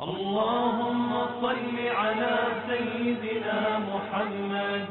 اللهم صل على سيدنا محمد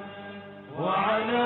وعلى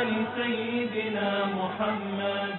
آل سيدنا محمد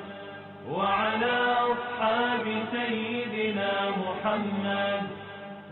وعلى أصحاب سيدنا محمد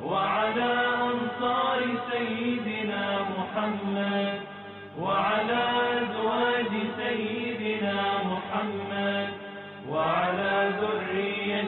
وعلى أنصار سيدنا محمد وعلى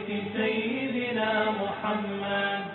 ذرية سيدنا محمد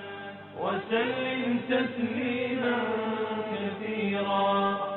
وسلم تسليما كثيرا.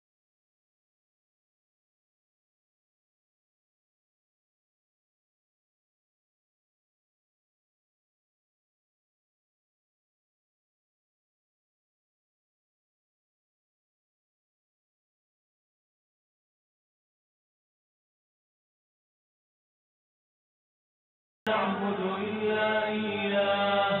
نعبد إلا إياه.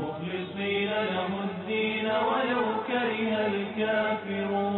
مخلصين له الدين ولو كره الكافرون.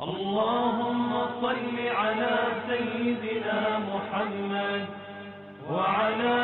اللهم صل على سيدنا محمد وعلى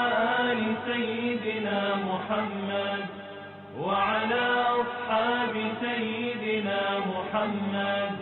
آل سيدنا محمد وعلى أصحاب سيدنا محمد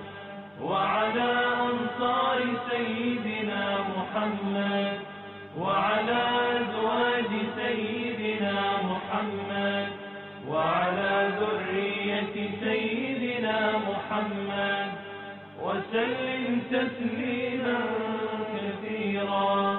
وعلى أنصار سيدنا محمد وعلى أزواج سيدنا محمد وعلى ذرية سيدنا محمد. وسلم تسليما كثيرا.